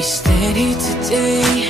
We stand here today,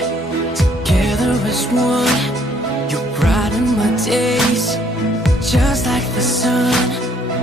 together as one. You're brighten my days, just like the sun.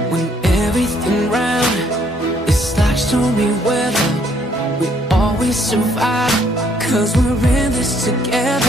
When everything round is like stormy weather, we always survive, cause we're in this together.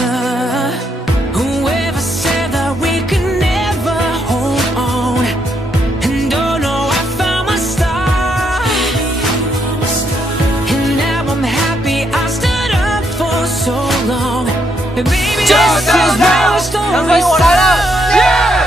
And baby, this is story starts.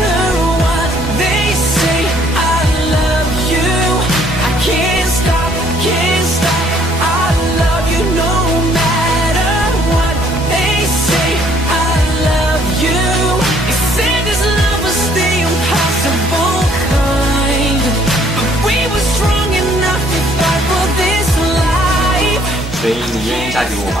所以你愿意嫁给我吗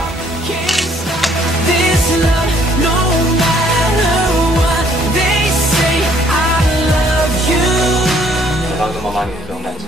跟妈妈你们不用担心，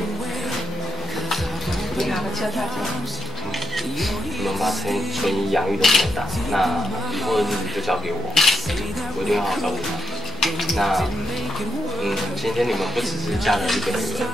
你拿个车票去。你们把陈纯怡养育的这么大，那以后的日子就交给我，我一定会好好照顾她。那，嗯，今天你们不只是嫁了一个女儿，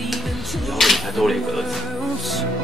以后你还多了一个儿子。